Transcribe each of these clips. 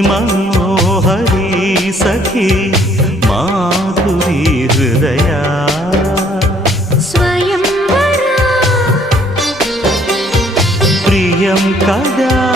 మనోహరి సఖీ మాధురి హృదయా స్వయం ప్రియం కదా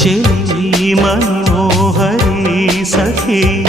చెలి మనోహరి సఖి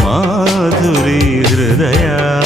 మాధురి హృదయా.